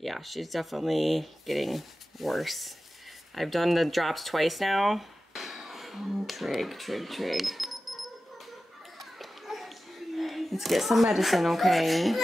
yeah, she's definitely getting worse. I've done the drops twice now. Trig, trig, trig. Let's get some medicine, okay?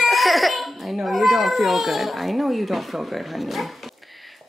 I know you don't feel good. I know you don't feel good, honey.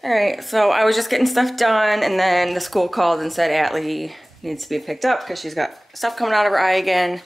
All right, so I was just getting stuff done and then the school called and said Atlee needs to be picked up because she's got stuff coming out of her eye again.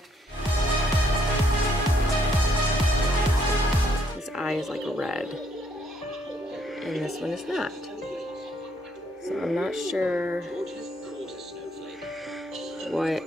And this one is not. So I'm not sure what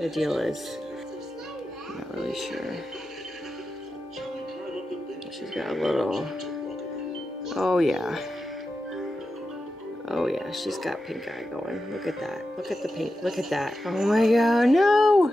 the deal is. I'm not really sure. She's got a little, oh yeah. Oh yeah, she's got pink eye going. Look at that. Look at the pink. Look at that. Oh my god, no!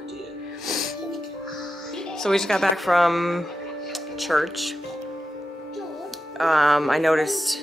So we just got back from church. Um, I noticed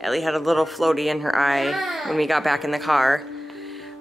Ellie had a little floaty in her eye when we got back in the car.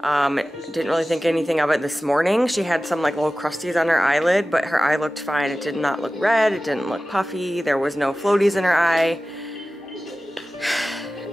Um, didn't really think anything of it this morning. She had some like little crusties on her eyelid, but her eye looked fine. It did not look red. It didn't look puffy. There was no floaties in her eye.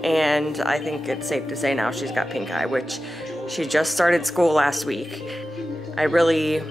And I think it's safe to say now she's got pink eye, which she just started school last week. I really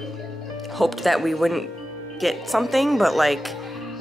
hoped that we wouldn't get something, but like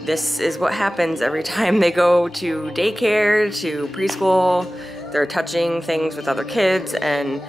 this is what happens every time they go to daycare, to preschool. They're touching things with other kids and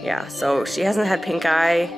yeah, so she hasn't had pink eye.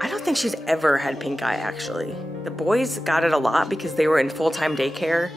I don't think she's ever had pink eye actually. The boys got it a lot because they were in full-time daycare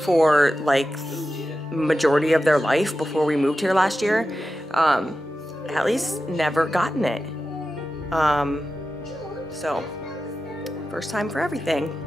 for like majority of their life before we moved here last year. Um, least never gotten it. Um, so, first time for everything.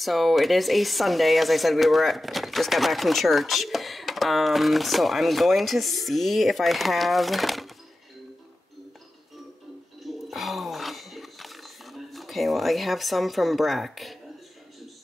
So it is a Sunday, as I said, we were at, just got back from church. Um, so I'm going to see if I have, oh, okay, well I have some from Breck.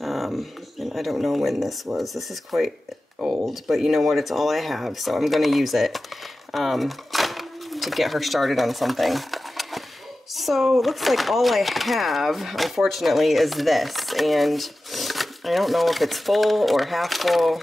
Um, and I don't know when this was. This is quite old, but you know what? It's all I have, so I'm going to use it um, to get her started on something. So looks like all I have, unfortunately, is this, and I don't know if it's full or half full,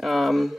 um,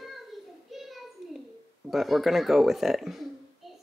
but we're going to go with it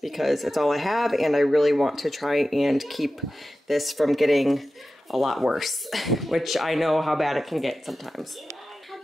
because it's all I have, and I really want to try and keep this from getting a lot worse, which I know how bad it can get sometimes.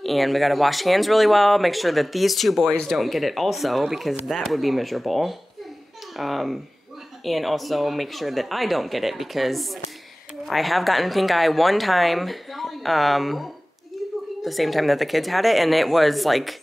And we gotta wash hands really well, make sure that these two boys don't get it also, because that would be miserable. Um, and also make sure that I don't get it, because I have gotten pink eye one time, um, the same time that the kids had it, and it was like,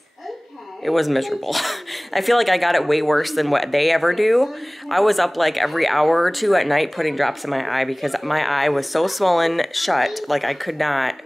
it was miserable. I feel like I got it way worse than what they ever do. I was up like every hour or two at night putting drops in my eye because my eye was so swollen shut, like I could not.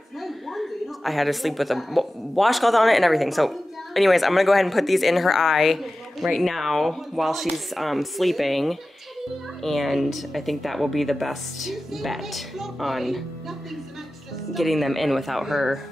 I had to sleep with a washcloth on it and everything. So anyways, I'm gonna go ahead and put these in her eye right now while she's um, sleeping. And I think that will be the best bet on getting them in without her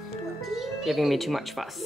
giving me too much fuss.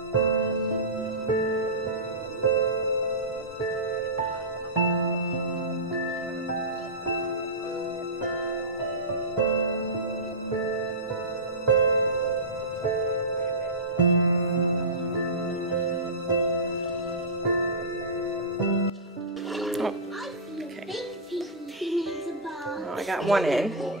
Got one in.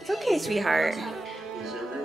it's okay, sweetheart.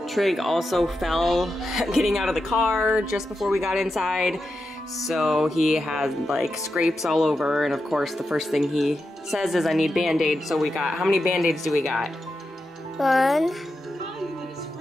Trig also fell getting out of the car just before we got inside. So he had like scrapes all over. And of course, the first thing he says is I need band-aids. So we got, how many band-aids do we got? One,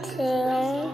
two,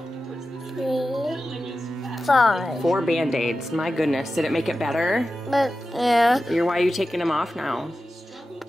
three, five. Four band-aids. My goodness, did it make it better? But, yeah. You're, why are you taking them off now?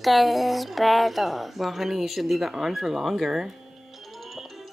Because it's better. Well, honey, you should leave it on for longer.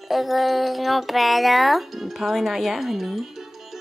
Because it's not better. Probably not yet, honey.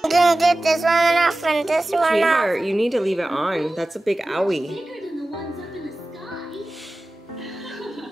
I'm gonna get this one off and this one off. Sweetheart, you need to leave it on. That's a big owie.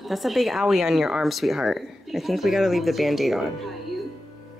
That's a big owie on your arm, sweetheart. I think we gotta leave the band-aid on.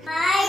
I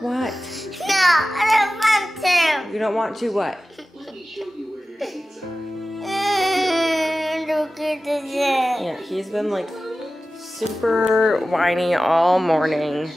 What? No, I don't want to. You don't want to what? Get it in. Yeah, he's been like super whiny all morning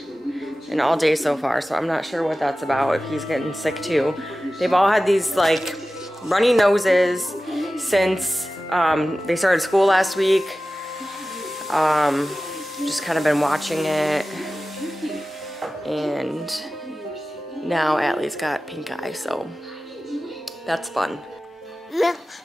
and all day so far, so I'm not sure what that's about, if he's getting sick too. They've all had these like runny noses since um, they started school last week. Um, just kind of been watching it. And now Atlee's got pink eye, so that's fun.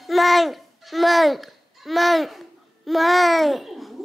Mine, mine, mine,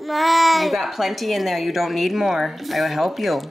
mine, You got plenty in there. You don't need more. I will help you.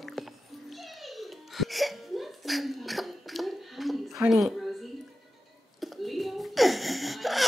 Honey.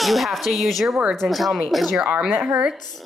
You have to use your words and tell me. Is your arm that hurts?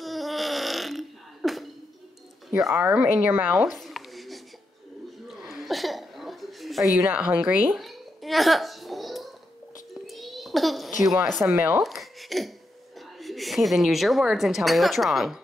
Your arm in your mouth? Are you not hungry? Do you want some milk? Okay, then use your words and tell me what's wrong.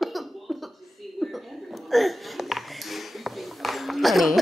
Honey,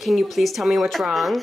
can you please tell me what's wrong?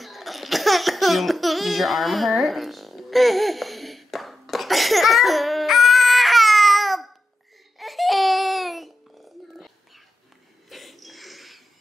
You, does your arm hurt?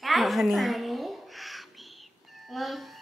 That's oh, honey. funny.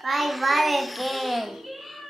Bye bye again.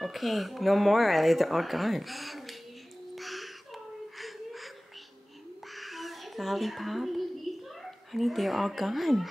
Okay, no more, Riley. They're all gone. Lollipop? Honey, they're all gone.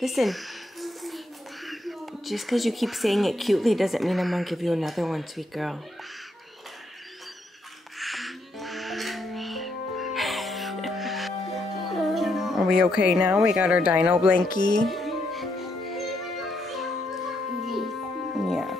Listen, just because you keep saying it cutely doesn't mean I'm going to give you another one, sweet girl. Are we okay now? We got our dino blankie. Yeah.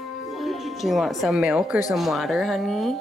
Do you want some milk or some water, honey?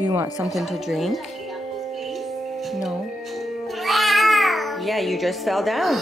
Do you want something to drink? No. Yeah, you just fell down.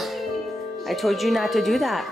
I told you not to do that.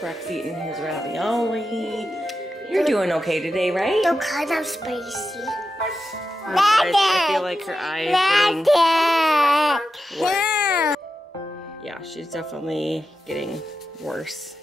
Breck's eating his ravioli. You're doing okay today, right? Kind of spicy. Her eyes- I feel like her eyes getting No. yeah, she's definitely getting worse.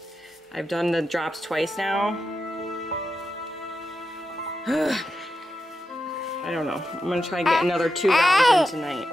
I've done the drops twice now. I don't know. I'm gonna try and get another two rounds in tonight.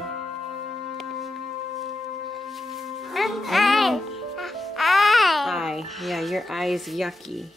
Eye. Yeah, your eye is yucky.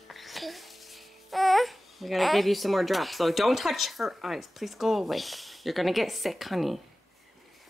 We gotta give you some more drops. So don't touch her eyes. Please go away. You're gonna get sick, honey.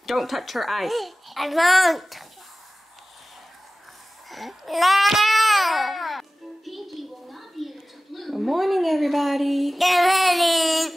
Don't touch her eyes. I won't. No. Morning, everybody. Get ready.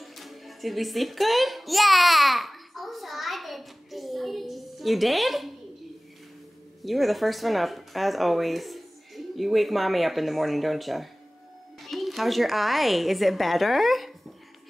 Did we sleep good? Yeah. Oh, also, I did this. You did? You were the first one up, as always. You wake mommy up in the morning, don't you? How's your eye? Is it better?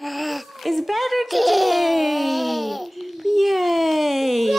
It's better today! Yay!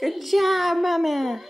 Good job, mama!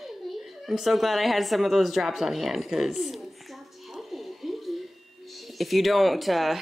I'm so glad I had some of those drops on hand, because if you don't, uh,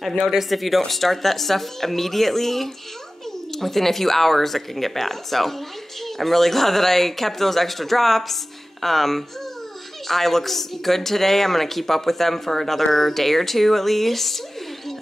I've noticed if you don't start that stuff immediately, within a few hours it can get bad. So I'm really glad that I kept those extra drops. Um, eye looks good today. I'm gonna keep up with them for another day or two at least.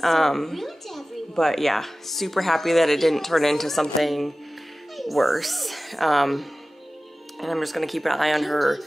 Um, but yeah, super happy that it didn't turn into something worse. Um, and I'm just gonna keep an eye on her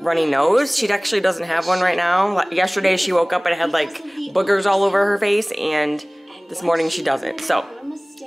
runny nose. She actually doesn't have one right now. Like, Yesterday she woke up and had like boogers all over her face and this morning she doesn't. So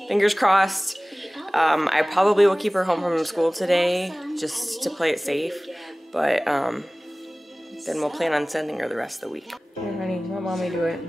fingers crossed. Um, I probably will keep her home from school today just to play it safe. But um, then we'll plan on sending her the rest of the week. Here, honey, let mommy do it.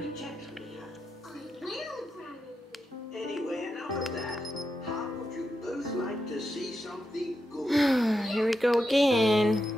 Anyway, enough of that. How would you both like to see something good? Here we go again.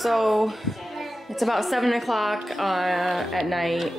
So it's about seven o'clock uh, at night.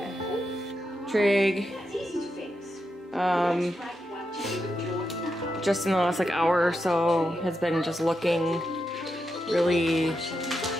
Trig, It's easy to fix. um, Right, watching with Jordan now. just in the last like hour or so, has been just looking really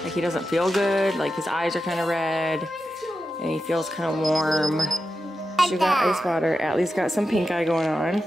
like he doesn't feel good. Like his eyes are kind of red. and he feels kind of warm. She got ice water. Atlee's got some pink eye going on.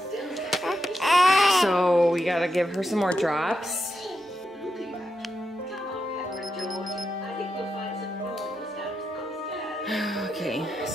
So we gotta give her some more drops.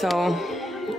So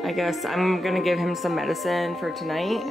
I guess I'm gonna give him some medicine for tonight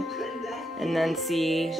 and then see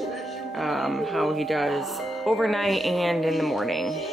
um, how he does overnight and in the morning.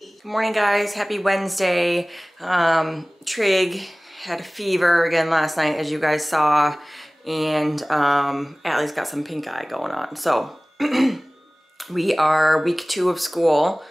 Good morning guys, happy Wednesday. Um, Trig had a fever again last night as you guys saw and um, Atlee's got some pink eye going on. So we are week two of school.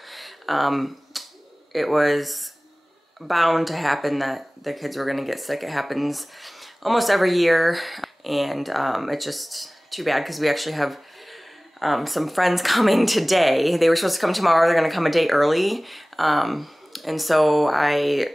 Um, it was bound to happen that the kids were gonna get sick. It happens almost every year and um, it's just too bad because we actually have um, some friends coming today. They were supposed to come tomorrow. They're gonna come a day early. Um, and so I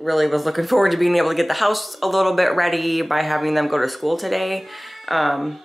really was looking forward to being able to get the house a little bit ready by having them go to school today. Um,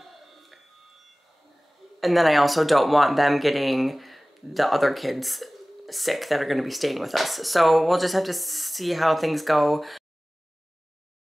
and then I also don't want them getting the other kids sick that are going to be staying with us. So we'll just have to see how things go.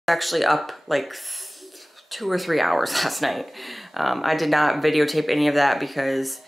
Actually up like two or three hours last night. Um, I did not videotape any of that because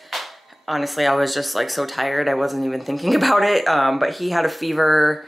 honestly I was just like so tired I wasn't even thinking about it. Um, but he had a fever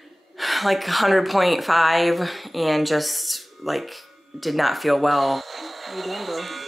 like 100.5 and just like did not feel well. How you doing, bro?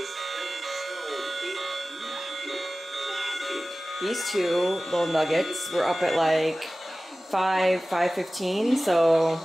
These two little nuggets were up at like 5, 5.15, so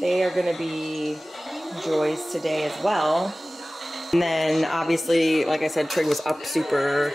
they are gonna be Joy's today as well. And then obviously, like I said, Trig was up super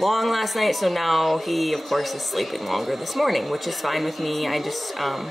long last night, so now he, of course, is sleeping longer this morning, which is fine with me. I just um,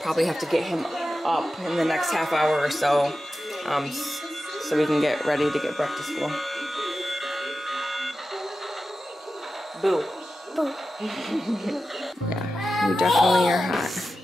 probably have to get him up in the next half hour or so um, so we can get ready to get Breck to school. Boo. Boo. Yeah, you definitely are hot.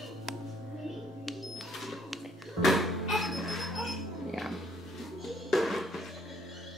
Yeah.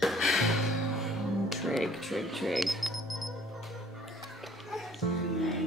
Trig, trig, trig.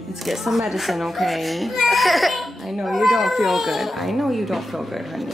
Let's get some medicine, okay? I know you don't feel good. I know you don't feel good, honey.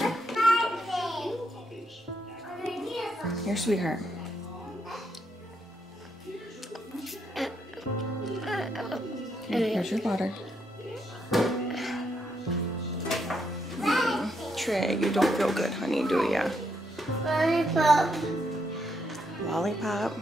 Here, sweetheart. Here, here's your water. Trig, you don't feel good, honey, do ya? Lollipop. Lollipop.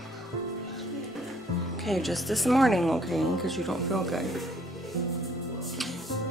Okay, just this morning, okay, because you don't feel good.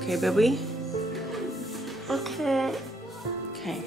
Okay, baby? Okay. Okay.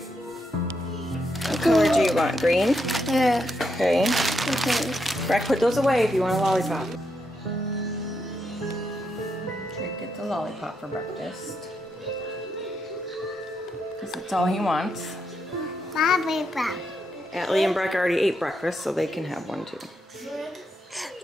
What color do you want? Green? Yeah. Okay. Okay. Breck, put those away if you want a lollipop. A lollipop for breakfast. Because that's all he wants. Lollipop. Atlee and Breck already ate breakfast, so they can have one too.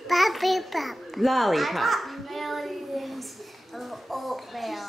Lollipop. Lollipop. Millions of oatmeal.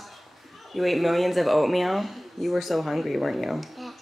You ate millions of oatmeal? You were so hungry, weren't you? Yeah.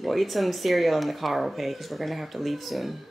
We'll eat some cereal in the car, okay? Because we're going to have to leave soon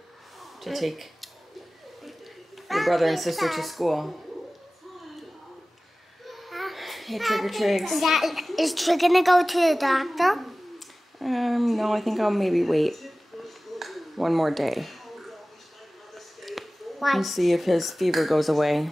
to take your brother and sister to school. Hey, Trigger Trigs. Dad, is Trey gonna go to the doctor? Um, no, I think I'll maybe wait one more day Why? and see if his fever goes away.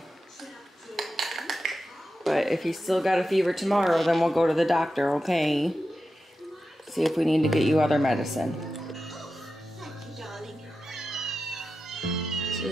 But if he's still got a fever tomorrow, then we'll go to the doctor, okay? See if we need to get you other medicine.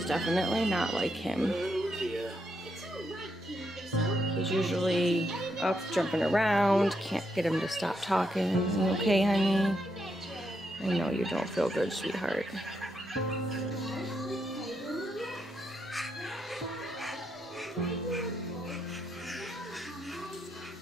Definitely not like him. He's usually up jumping around, can't get him to stop talking. Okay, honey? I know you don't feel good, sweetheart.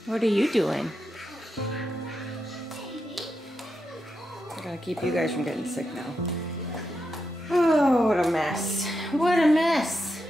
What are you doing? I gotta keep you guys from getting sick now. Oh, what a mess. What a mess.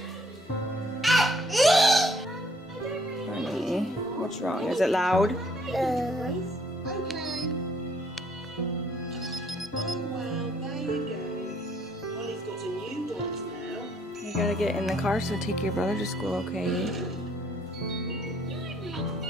Honey, what's wrong? Is it loud? Oh, well, there you go. Ollie's got a new one now. You gotta gotta get in the car, so take your brother to school, okay?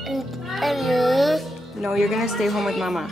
And, and No, you're gonna stay home with mama.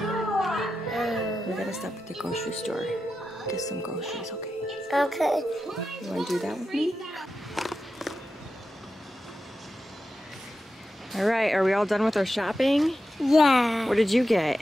Gonna stop at the grocery store. Get some groceries, okay? Okay. You wanna do that with me? All right, are we all done with our shopping? Yeah. What did you get?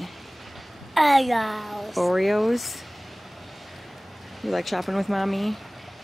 Oreos. Oreos? You like shopping with mommy?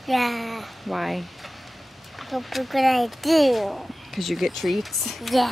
Yeah. Why? What I do? Because you get treats? Yeah.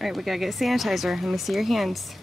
All right, we gotta get sanitizer. Let me see your hands.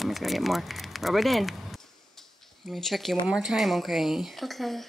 Mommy's gotta get more. Rub it in. Let me check you one more time, okay? Okay.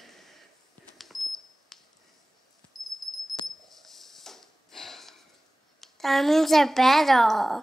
That means they're better.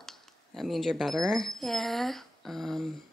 That means you're better. Yeah. Um,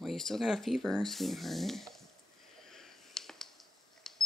well, you still got a fever, sweetheart.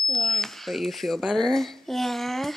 Yeah. But you feel better? Yeah.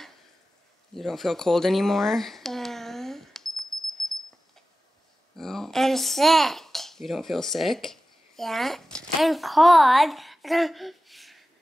You don't feel cold anymore? Yeah. Well, And sick. you don't feel sick? Yeah. I'm cold. I don't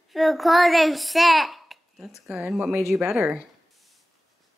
feel cold and sick. That's good. What made you better?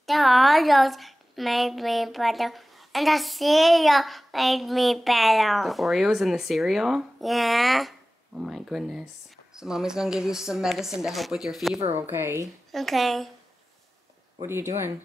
The Oreos made me better. And the cereal made me better. The. Oreos and the cereal? Yeah. Oh my goodness. So mommy's gonna give you some medicine to help with your fever, okay? Okay. What are you doing?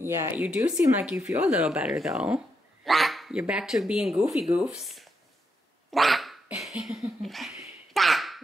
Yeah, you do seem like you feel a little better though. You're back to being goofy goofs.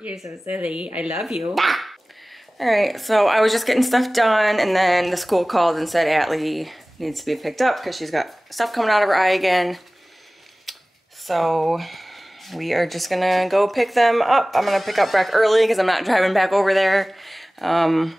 You're so silly. I love you. All right, so I was just getting stuff done, and then the school called and said Atlee needs to be picked up because she's got stuff coming out of her eye again. So we are just gonna go pick them up. I'm gonna pick up Breck early because I'm not driving back over there. Um,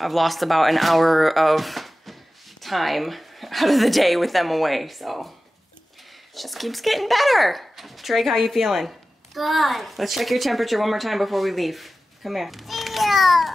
I've lost about an hour of time out of the day with them away, so it just keeps getting better. Drake, how you feeling? Good. Let's check your temperature one more time before we leave. Come here. Yeah.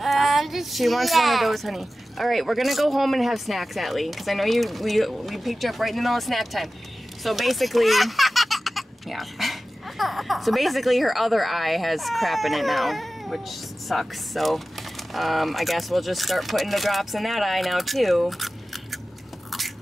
Um, She wants one of those, honey. All right, we're gonna go home and have snacks, Atlee, because I know you. We we picked you up right in the middle of snack time. So basically, yeah. So basically, her other eye has crap in it now, which sucks. So um, I guess we'll just start putting the drops in that eye now too.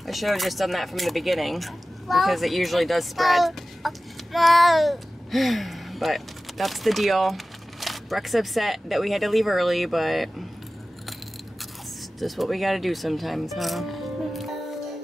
I should have just done that from the beginning because it usually does spread. But that's the deal. Breck's upset that we had to leave early, but it's just what we gotta do sometimes, huh?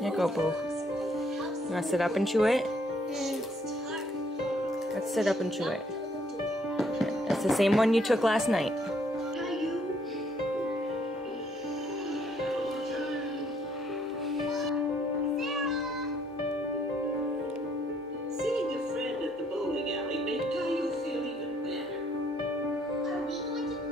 Here go, Boo. You wanna sit up and chew it? Let's sit up and chew it. That's the same one you took last night.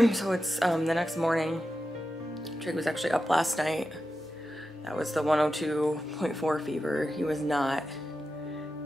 so it's um, the next morning. Trig was actually up last night. That was the 102.4 fever. He was not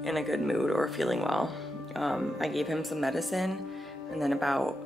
in a good mood or feeling well. Um, I gave him some medicine, and then about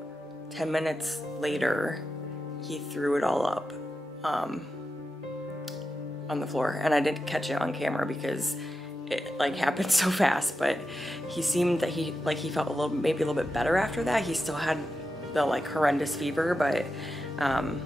10 minutes later, he threw it all up. Um, on the floor and I didn't catch it on camera because it like happened so fast but he seemed that he like he felt a little maybe a little bit better after that he still had the like horrendous fever but um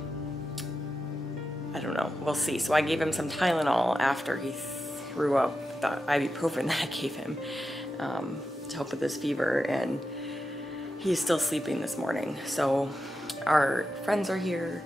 I don't know. We'll see. So I gave him some Tylenol after he threw up the ibuprofen that I gave him um, to help with his fever and he's still sleeping this morning. So our friends are here.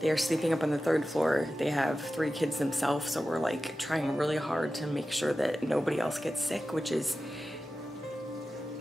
They are sleeping up on the third floor. They have three kids themselves, so we're like trying really hard to make sure that nobody else gets sick, which is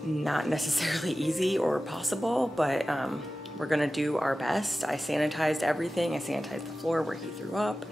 not necessarily easy or possible, but um, we're gonna do our best. I sanitized everything. I sanitized the floor where he threw up.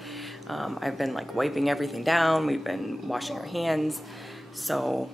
Um, I've been like wiping everything down. We've been washing our hands. So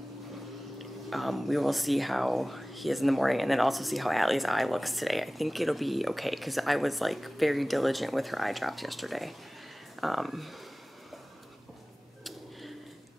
um, we will see how he is in the morning and then also see how Atlee's eye looks today. I think it'll be okay because I was like very diligent with her eye drops yesterday. Um,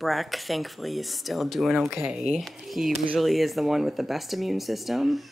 Breck, thankfully, is still doing okay. He usually is the one with the best immune system.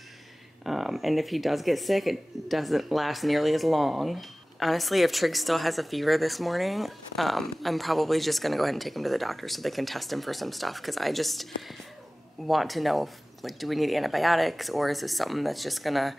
Um, and if he does get sick, it doesn't last nearly as long. Honestly, if Trig still has a fever this morning, um, I'm probably just gonna go ahead and take him to the doctor so they can test him for some stuff because I just want to know if, like, do we need antibiotics or is this something that's just gonna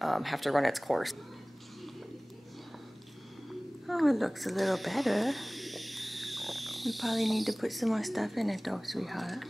um, have to run its course? Oh, it looks a little better. We probably need to put some more stuff in it though, sweetheart.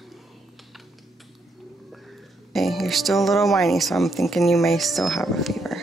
Okay, you're still a little whiny, so I'm thinking you may still have a fever.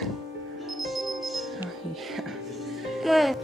Oh, yeah.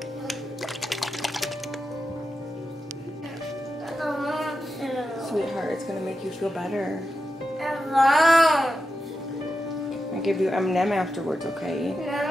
I want to. Sweetheart, it's gonna make you feel better. I won't. I give you M&M afterwards, okay? No.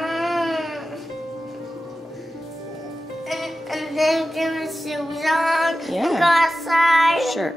Then give me shoes on Yeah. and go outside. Sure.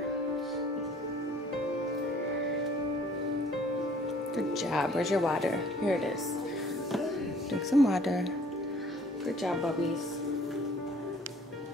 Good job. Where's your water? Here it is. Drink some water. Good job, bubbies.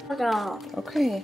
Hold on. Okay.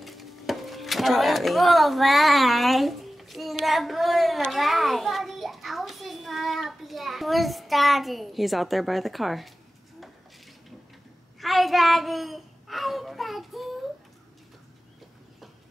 Watch I out, will Allie. go away. She's not going away. Everybody else is not up yet. Where's Daddy? He's out there by the car. Hi, Daddy. Hi, Daddy.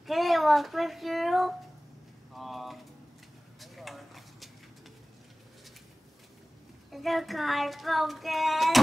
Can I walk with you? Is the car broken?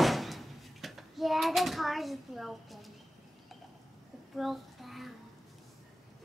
Yeah, the car's broken. It broke down.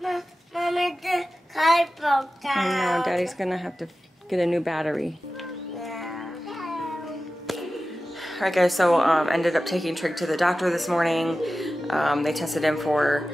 Mom, Mommy, the car broke down. I know. Daddy's gonna have to get a new battery. Yeah. Alright guys, so um, ended up taking Trig to the doctor this morning. Um, they tested him for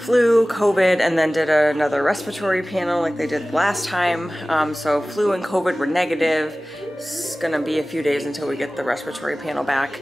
flu, COVID, and then did another respiratory panel like they did last time. Um, so flu and COVID were negative. It's gonna be a few days until we get the respiratory panel back.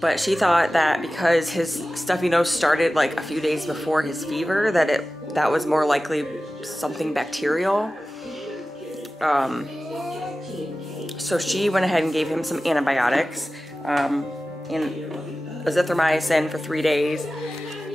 But she thought that because his stuffy nose started like a few days before his fever, that it that was more likely something bacterial. Um, so she went ahead and gave him some antibiotics um, and azithromycin for three days,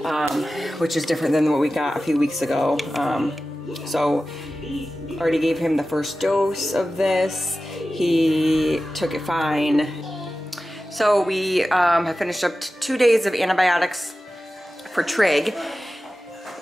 um, which is different than what we got a few weeks ago. Um, so already gave him the first dose of this. He took it fine. So we um, have finished up two days of antibiotics for Trig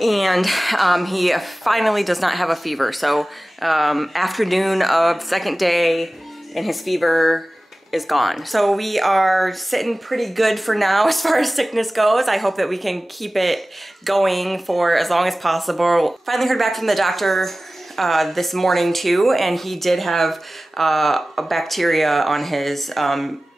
and um, he finally does not have a fever. So um, afternoon of second day, and his fever is gone. So we are sitting pretty good for now as far as sickness goes. I hope that we can keep it going for as long as possible. Finally heard back from the doctor uh, this morning too, and he did have uh, a bacteria on his um,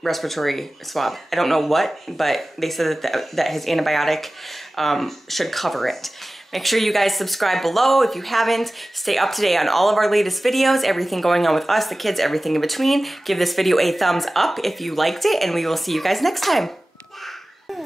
respiratory swab. I don't know what, but they said that, that, that his antibiotic um, should cover it. Make sure you guys subscribe below if you haven't. Stay up to date on all of our latest videos, everything going on with us, the kids, everything in between. Give this video a thumbs up if you liked it, and we will see you guys next time.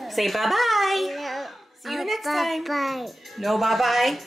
Say bye-bye. See you oh, next time. Bye. No bye-bye.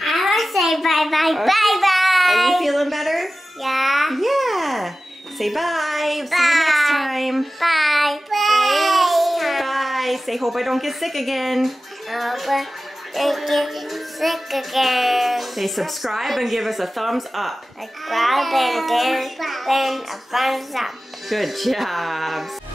I want to say bye bye Okay. bye bye. Are you feeling better? yeah. Yeah. Say bye. bye. See you next Bye. time. Bye. Bye. Bye. Say hope I don't get sick again. Oh, get sick again. Say subscribe and give us a thumbs up. Like grab and give them a thumbs up. Good job.